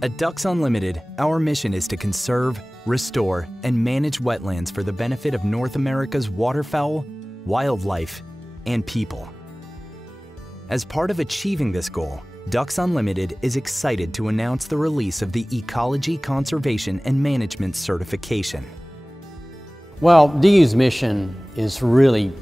At Ducks Unlimited, our mission is to conserve, restore, and manage wetlands for the benefit of North America's waterfowl, wildlife, and people. As part of achieving this goal, Ducks Unlimited is excited to announce the release of the Ecology Conservation and Management Certification. Well, DU's mission is really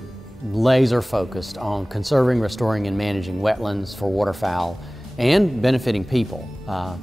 laser focused on conserving, restoring, and managing wetlands for waterfowl and benefiting people. Uh,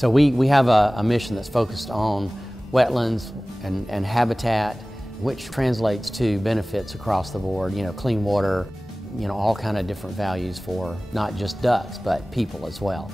so we, we have a, a, mission that's focused on wetlands and, and habitat, which translates to benefits across the board, you know, clean water, you know, all kind of different values for not just ducks, but people as well.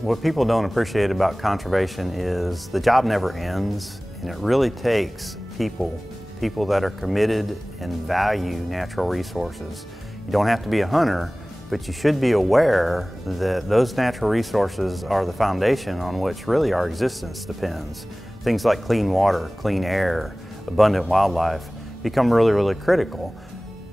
What people don't appreciate about conservation is the job never ends and it really takes people, people that are committed and value natural resources. You don't have to be a hunter, but you should be aware that those natural resources are the foundation on which really our existence depends. Things like clean water, clean air, abundant wildlife become really, really critical.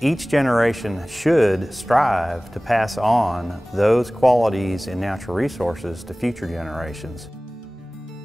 Each generation should strive to pass on those qualities and natural resources to future generations.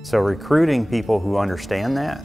So recruiting people who understand that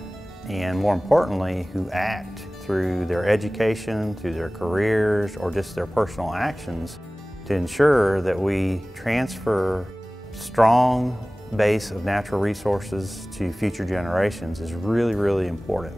and more importantly, who act through their education, through their careers, or just their personal actions to ensure that we transfer strong base of natural resources to future generations is really, really important.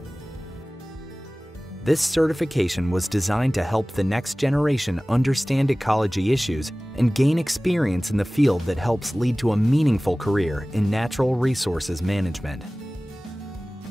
This certification was designed to help the next generation understand ecology issues and gain experience in the field that helps lead to a meaningful career in natural resources management.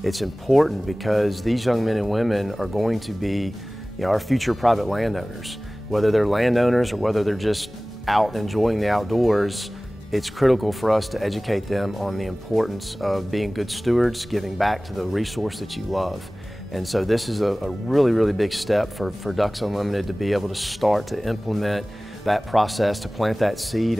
It's important because these young men and women are going to be you know, our future private landowners. Whether they're landowners or whether they're just out enjoying the outdoors, it's critical for us to educate them on the importance of being good stewards, giving back to the resource that you love. And so this is a, a really, really big step for, for Ducks Unlimited to be able to start to implement that process, to plant that seed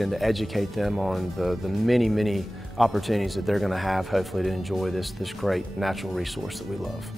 and to educate them on the, the many, many opportunities that they're going to have hopefully to enjoy this, this great natural resource that we love.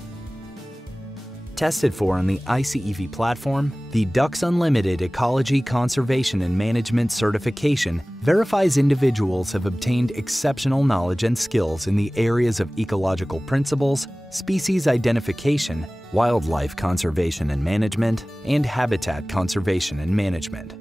Tested for on the iCEV platform, the Ducks Unlimited Ecology Conservation and Management Certification verifies individuals have obtained exceptional knowledge and skills in the areas of ecological principles, species identification, wildlife conservation and management, and habitat conservation and management.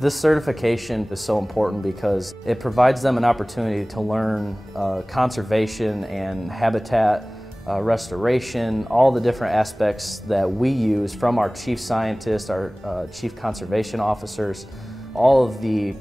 This certification is so important because it provides them an opportunity to learn uh, conservation and habitat uh, restoration, all the different aspects that we use from our chief scientists, our uh, chief conservation officers, all of the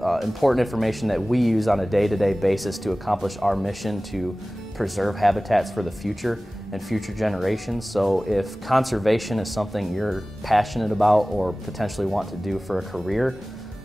uh, important information that we use on a day-to-day -day basis to accomplish our mission to preserve habitats for the future and future generations. So if conservation is something you're passionate about or potentially want to do for a career,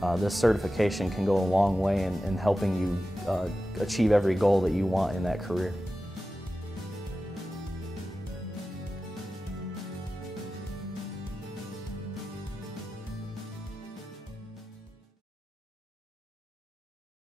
uh, this certification can go a long way in, in helping you uh, achieve every goal that you want in that career.